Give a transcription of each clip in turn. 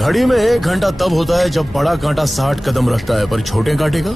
घड़ी में एक घंटा तब होता है जब बड़ा कांटा साठ कदम रखता है, पर छोटे कांटे का?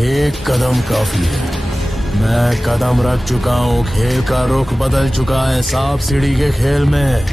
एक कदम काफ़ी है। मैं कदम रख चुका हूँ, खेल का रुख बदल चुका है, सांप सीढ़ी के खेल में।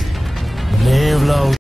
नेवला